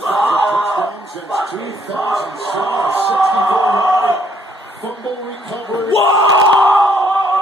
touchdown since 2006. Fumble recovery. Whoa!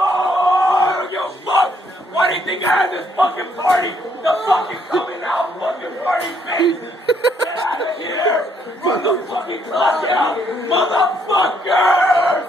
Yo, fuck! Why do you think I had this fucking party? The fucking coming out fucking party, bitch! Get out of here! Run the fucking clock out, motherfuckers!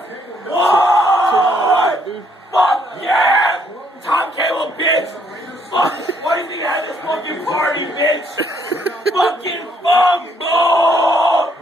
What? Fuck yeah! Tom Cable, bitch! Fuck! Why do you think I had this fucking party, bitch? fucking fumble!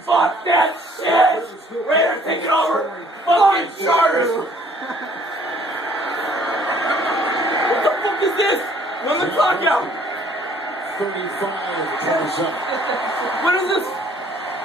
Fuck that shit! Raider taking over fucking Chargers! What the fuck is this? Run the clock out! 35 comes up. What is this?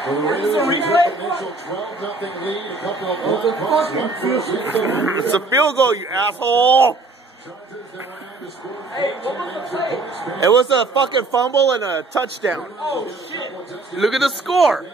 The Raiders a replay? an initial 12 nothing lead. A couple of What block punts, fuck? one for a field It's a field goal, you asshole. Chargers that went on to score Hey, what was the play? It was a fucking fumble and a touchdown. Oh shit! Look at the score.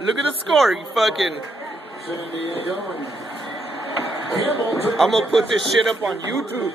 Look at the score, you fucking. I'm gonna put this shit up on YouTube.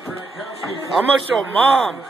I'm gonna show mom.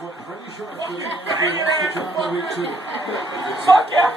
Fuck yeah!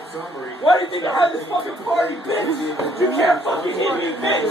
Why do you think I had this fucking party, bitch? You can't fucking hit me, bitch!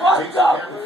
What the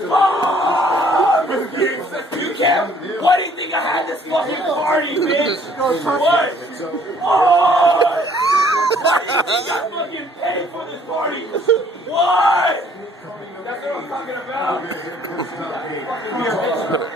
fuck? You can't. Why do you think I had this fucking party, bitch? What? Oh. What? Why do you think I fucking paid for this party? What? That's what I'm talking about. Fucking here, bitch.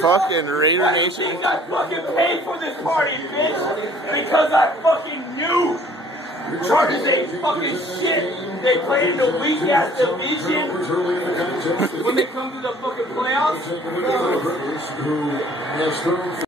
Fucking Raider Why do you Nation. think I fucking paid for this party, bitch? Because I fucking knew. The Chargers ain't fucking shit. They play in the weak ass division. When they come to the fucking playoffs, Who has thrown